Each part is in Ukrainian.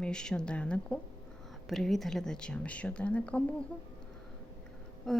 Мій щоденнику. Привіт глядачам щоденника мого. Е,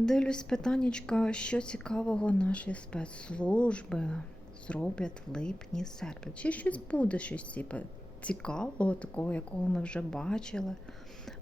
дивлюсь питаннячка, що цікавого наші спецслужби зроблять в липні, серпні. Чи щось буде щось типу, цікавого, такого, якого ми вже бачили,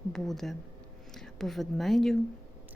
буде. По ведмедю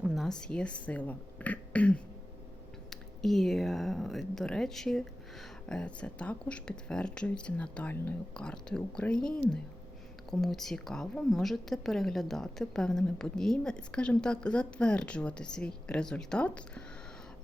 у нас є сила. І, е, до речі, е, це також підтверджується натальною картою України. Кому цікаво, можете переглядати певними подіями, скажімо так, затверджувати свій результат,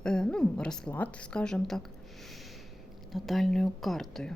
е, ну, розклад, скажімо так, натальною картою.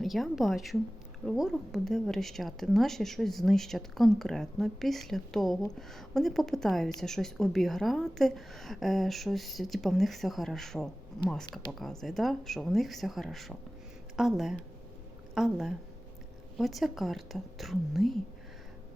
Я бачу, ворог буде верещати, наші щось знищать конкретно. Після того вони попитаються щось обіграти, е, щось, типу, в них все хорошо. Маска показує, да? що в них все хорошо. Але, але. Оця карта труни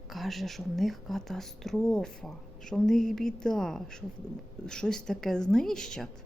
каже, що в них катастрофа, що в них біда, що щось таке знищать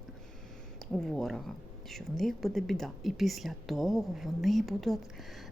у ворога, що в них буде біда. І після того вони будуть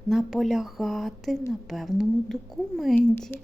наполягати на певному документі.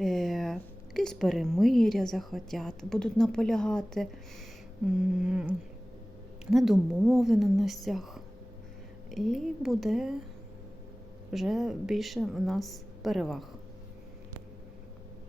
Е, якесь перемиря захотять, будуть наполягати м, на домовленостях. І буде вже більше в нас переваг.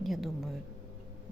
Я думаю,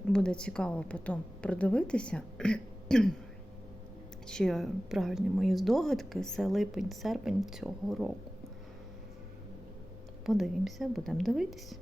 буде цікаво потім продивитися, чи правильні мої здогадки, це липень-серпень цього року. Подивимося, будемо дивитися.